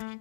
Antes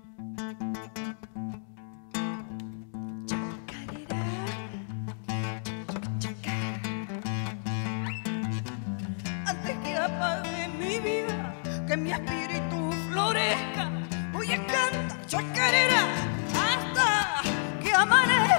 que apague mi vida, que mi espíritu florezca, voy a cantar chacarera hasta que amanezca.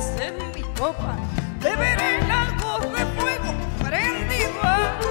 En mi vino, alegrías en mi copa, beberé algo de fuego prendido a tu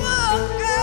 boca.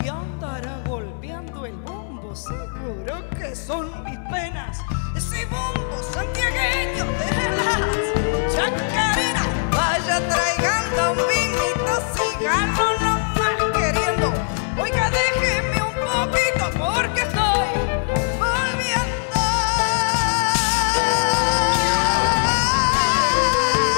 que andará golpeando el bombo, seguro que son mis penas. Ese bombo santiagueño de las chacareras. Vaya traigando un vinito, síganlo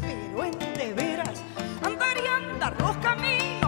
pero en de veras andarían dar los caminos.